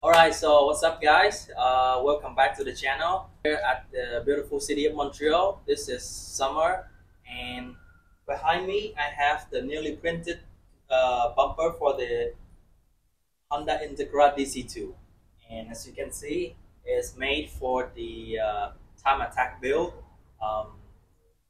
Alright, so what's up guys? Uh, welcome back to the channel. Here at the beautiful city of Montreal. This is summer and behind me I have the newly printed uh, bumper for the Honda Integra DC2 and as you can see it's made for the uh, time attack build. Um,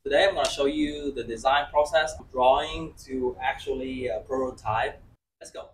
today I'm going to show you the design process drawing to actually uh, prototype. Let's go.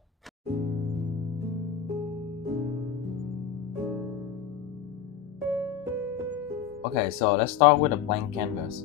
Okay, so let's start with a blank canvas.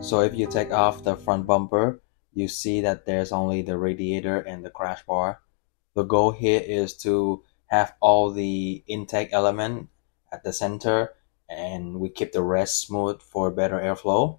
So if you take off the front bumper, you see that there's only the radiator and the crash bar. The goal here is to have all the intake element at the center and we keep the rest smooth for better airflow.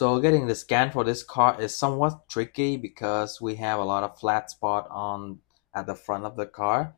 So getting the scan for this car is somewhat tricky because we have a lot of flat spot on at the front of the car.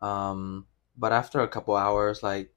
Um, but after a couple hours, like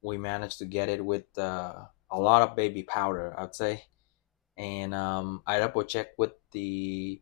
we managed to get it with uh, a lot of baby powder, I'd say. And um, I double check with the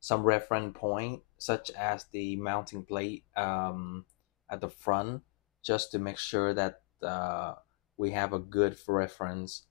some reference point, such as the mounting plate um, at the front, just to make sure that uh, we have a good reference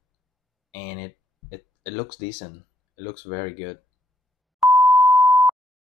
and it it it looks decent. It looks very good.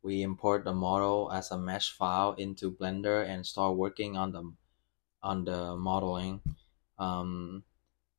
We import the model as a mesh file into Blender and start working on the on the modeling. Um,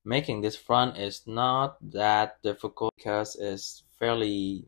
making this front is not that difficult because it's fairly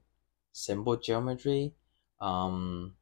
simple geometry. Um,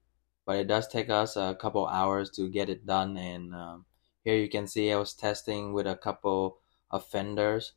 but it does take us a couple hours to get it done. And um, here you can see I was testing with a couple of fenders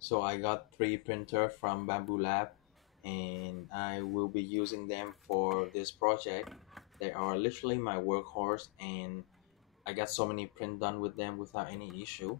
So I got three printer from Bambu Lab and I will be using them for this project. They are literally my workhorse and I got so many print done with them without any issue.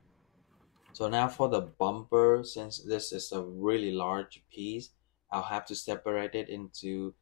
So now for the bumper, since this is a really large piece, I'll have to separate it into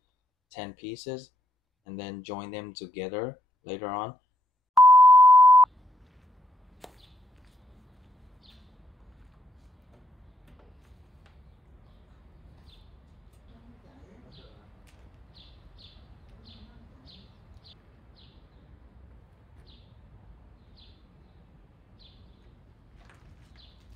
10 pieces and then join them together later on.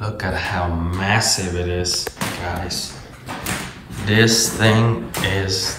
Look at how massive it is, guys. This thing is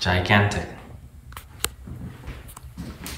gigantic.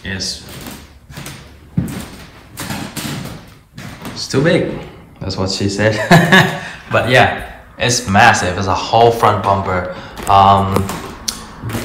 It's, it's too big. That's what she said. but yeah, it's massive. It's a whole front bumper. Um,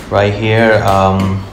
right here, um,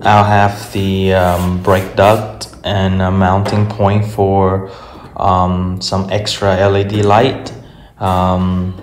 I'll have the um, brake duct and a mounting point for um, some extra LED light, um,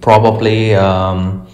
probably um,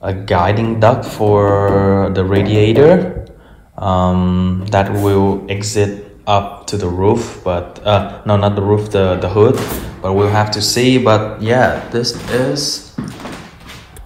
a guiding duct for the radiator um, that will exit up to the roof, but uh, no, not the roof, the, the hood, but we'll have to see. But yeah, this is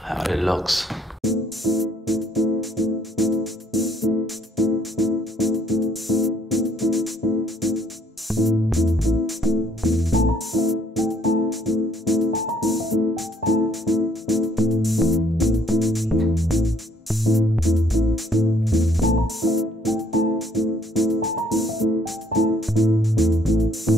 how it looks.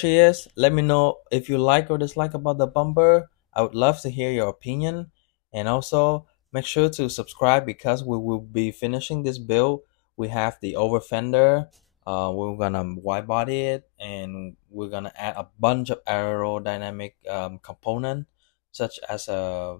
She is. Let me know if you like or dislike about the bumper. I would love to hear your opinion. And also make sure to subscribe because we will be finishing this build. We have the over fender. Uh, we're gonna wide body it and we're gonna add a bunch of aerodynamic um, component such as uh,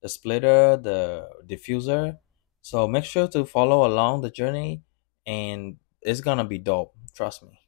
the splitter, the diffuser. So make sure to follow along the journey and it's gonna be dope. Trust me.